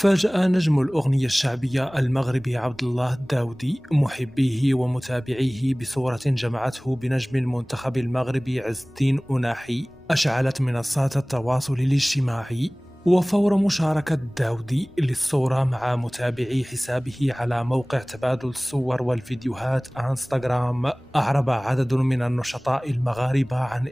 فاجأ نجم الأغنية الشعبية المغربي عبد الله الداودي محبيه ومتابعيه بصورة جمعته بنجم المنتخب المغربي عز الدين أناحي أشعلت منصات التواصل الاجتماعي وفور مشاركة داودي للصورة مع متابعي حسابه على موقع تبادل الصور والفيديوهات إنستغرام أعرب عدد من النشطاء المغاربة عن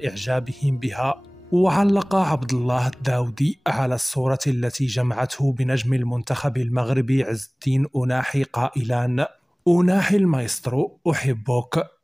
إعجابهم بها. وعلق عبد الله الداودي على الصورة التي جمعته بنجم المنتخب المغربي عز الدين أناحي قائلا أناحي المايسترو أحبك.